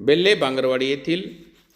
बेल्ले बांगरवाडी येथील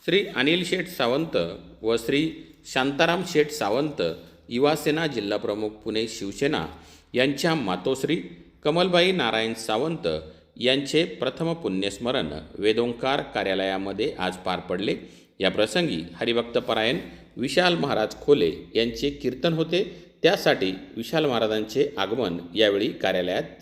श्री अनिल शेठ सावंत व श्री शांताराम शेठ सावंत युवासेना जिल्हाप्रमुख पुणे शिवसेना यांच्या मातोश्री कमलबाई नारायण सावंत यांचे प्रथम पुण्यस्मरण वेदोंकार कार्यालयामध्ये आज पार पडले. या प्रसंगी हरिभक्तपरायण विशाल महाराज खोले यांचे कीर्तन होते. त्यासाठी विशाल महाराजांचे आगमन यावेळी कार्यालयात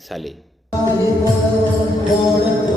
झाले. போல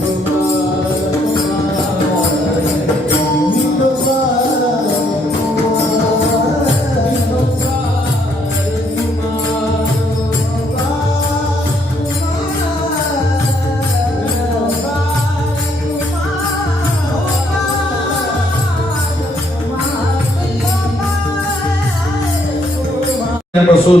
पासून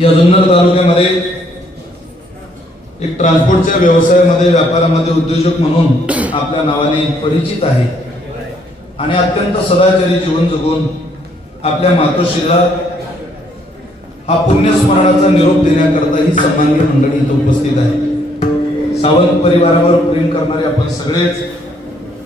या जुन्नर तालुक्यामध्ये एक ट्रान्सपोर्टच्या व्यवसायामध्ये व्यापारामध्ये उद्योजक म्हणून आपल्या नावाने परिचित आहे. आणि अत्यंत सदाचारी जीवन जगून आपल्या मातोश्रीला हा पुण्यस्मरणाचा निरोप देण्याकरता ही सन्मान्य मंडळी इथं उपस्थित आहे. सावंत परिवारावर प्रेम करणारे आपण सगळेच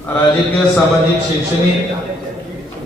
राजकीय सामाजिक शैक्षणिक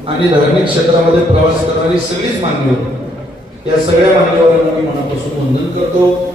आणि धार्मिक क्षेत्रामध्ये प्रवास करणारी सगळीच मान्यवर या सगळ्या मान्यवरांना मी मनापासून वंदन करतो.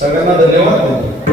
सगळ्यांना धन्यवाद देतो.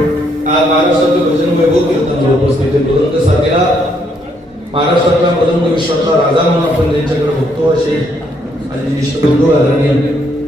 आज महाराष्ट्राचं भजन वैभव कीर्तनाला उपस्थित मृदंग साथीला. महाराष्ट्रातला मृदंग विश्वातला राजा म्हणून आपण त्यांच्याकडे बघतो असे माझे ज्येष्ठ बंधू आदरणीय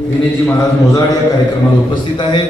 विनयजी महाराज मोजाड या कार्यक्रमाला उपस्थित आहेत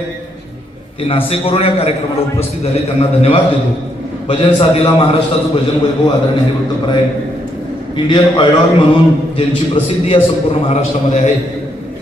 ते नासेकरून या कार्यक्रमाला उपस्थित झाले त्यांना धन्यवाद देतो. भजन साथीला महाराष्ट्राचं भजन वैभव आदरणीय हरिभक्त परायण इंडियन ऑयडॉल म्हणून ज्यांची प्रसिद्धी या संपूर्ण महाराष्ट्रामध्ये आहे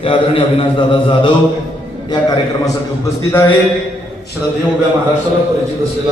ते आदरणीय अविनाश दादा जाधव या कार्यक्रमासाठी उपस्थित आहेत. श्रद्धे उभ्या महाराष्ट्राला परिचित असलेला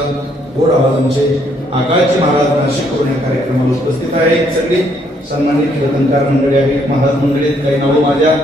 गोड आवाज आमचे आकाशजी महाराज नाशिकवरून या कार्यक्रमाला उपस्थित आहेत. सगळी सन्मानित कीर्तनकार मंडळी आहेत महाराज मंडळी काही नावं माझ्या.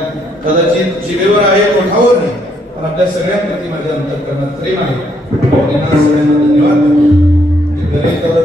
कदाचित शिवेवर आहे कोठावर नाही पण आपल्या सगळ्यांप्रती माझ्या अंतकरणात प्रेम आहे. सगळ्यांना धन्यवाद. गणेश दादा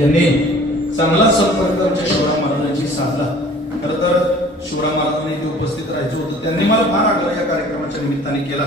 यांनी चांगला संपर्क आमच्या शिवराम महाराजांची साधला. खर तर शिवराम महाराजांनी इथे उपस्थित राहायचं होतं. त्यांनी मला फार आग्रह या कार्यक्रमाच्या निमित्ताने केला.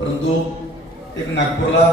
परंतु एक नागपूरला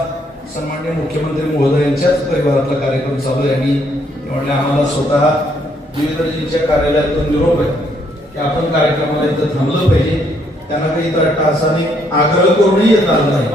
सन्मान्य मुख्यमंत्री महोदय यांच्याच परिवारातला कार्यक्रम चालू आहे. आणि ते म्हणले आम्हाला स्वतः विविधजींच्या कार्यालयातून निरोप आहे. की आपण कार्यक्रमाला इथं थांबलं पाहिजे. त्यांना काही तर टासाने आग्रह करूनही येत आलं नाही.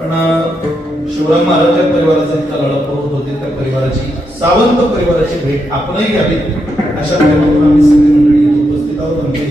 पण शिवराम महाराज परिवाराचा इथं लढा होत होते त्या परिवाराची सावंत परिवाराची भेट आपणही घ्यावी. अशा कार्यक्रमाला आम्ही सगळी मंडळी उपस्थित आहोत. आमचे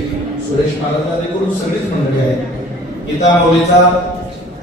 सुरेश महाराज करून सगळीच मंडळी आहेत. गीता माऊलीचा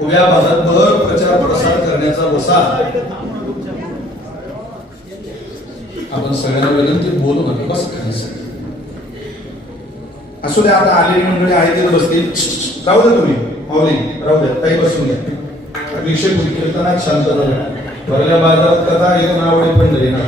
उभ्या भारतभर प्रचार प्रसार करण्याचा वसा आपण सगळ्यांना विनंती बोलू नका. बस खाली असू द्या आता आलेली मंडळी आहे ते बसतील. राहू द्या तुम्ही. माऊली राहू द्या. काही बसून घ्या. विषय कीर्तनात शांतता द्या. भरल्या बाजारात कथा येऊन आवडी पण ना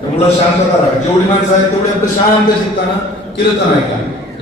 त्यामुळं शांतता राहा जेवढी माणसं आहेत तेवढे आपलं शांत शिकताना कीर्तन ऐका.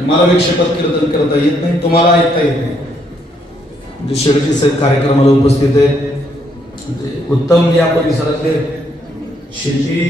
मला विक्षेपात कीर्तन करता येत नाही तुम्हाला ऐकता येत नाही. म्हणजे साहेब कार्यक्रमाला उपस्थित आहे ते उत्तम या परिसरातले शेती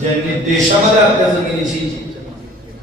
ज्यांनी देशामध्ये आपल्या जमिनीची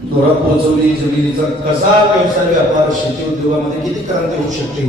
धोरा पोहोचवली जमिनीचा कसा व्यवसाय व्यापार शेती उद्योगामध्ये किती क्रांती होऊ शकते?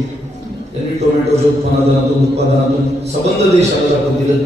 त्यांनी टोमॅटोच्या उत्पादनातून उत्पादनातून सबंध देशाला दाखवून दिलं.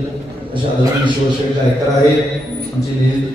असे आदरणीय शिवसेना गायकर आहेत आमचे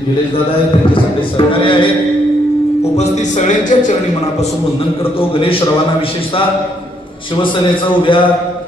निलेश दादा आहेत त्यांचे सगळे सहकारी आहेत. उपस्थित सगळ्यांच्या चरणी मनापासून वंदन करतो. गणेश रवाना विशेषतः शिवसेनेचा उभ्या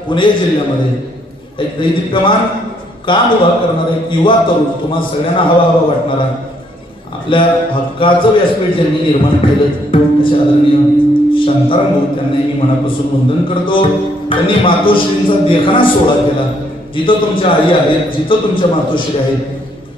पुणे जिल्ह्यामध्ये एक दैदिप्यमान काम उभा करणारा एक युवा तरुण तुम्हाला सगळ्यांना हवा हवा वाटणारा आपल्या हक्काचं व्यासपीठ ज्यांनी निर्माण केलं असे आदरणीय शांताराम भाऊ त्यांनाही मी मनापासून वंदन करतो. त्यांनी मातोश्रींचा देखणा सोहळा केला. जिथं तुमच्या आई आहेत जिथं तुमच्या मातोश्री आहेत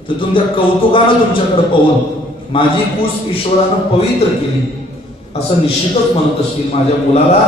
तर तुमच्या कौतुकानं तुमच्याकडे पाहून माझी कूस ईश्वरानं पवित्र केली. असं निश्चितच म्हणत असतील माझ्या मुलाला.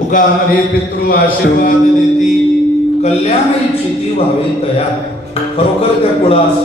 तुका हे पितृ आशीर्वाद देती. कल्याण इच्छिती व्हावे तया. खरोखर त्या कुळास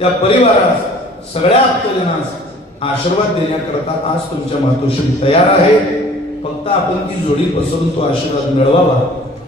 त्या परिवारास सगळ्या आप्तजनास आशीर्वाद देण्याकरता आज तुमच्या मातोश्री तयार आहे. फक्त आपण ती जोडी पसरून तो आशीर्वाद मिळवावा.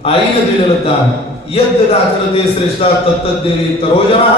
आईने दिलेलं दान. यज्ञ दाखल ते श्रेष्ठा तत्तदेवी तरोजना.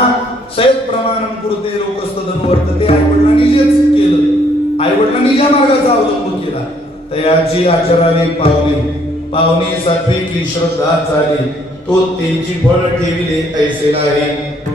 सयत प्रमाणम कुरुते लोकस्तदन वर्तते. आई वडिलांनी जेच केलं आई वडिलांनी ज्या मार्गाचा अवलंब केला तयाची आचरावी पावली. पावनी सात्विकी श्रद्धा झाली तो त्यांची फळ ठेविले ऐसे आहे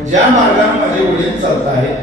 ज्या मार्गाने माझे वडील चालत आहे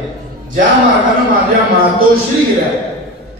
ज्या मार्गाने माझ्या मातोश्री गेल्या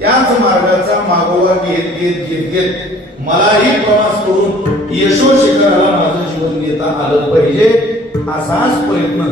त्याच मार्गाचा मागोवा घेत घेत घेत घेत मलाही प्रवास करून यशो शिखराला माझं जीवन घेता आलं पाहिजे. असाच प्रयत्न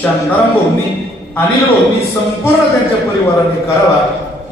शांताराम भाऊंनी अनिल भाऊंनी संपूर्ण त्यांच्या परिवाराने करावा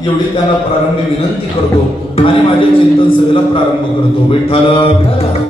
एवढी त्यांना प्रारंभी विनंती करतो आणि माझ्या चिंतन सभेला प्रारंभ करतो. विठ्ठल!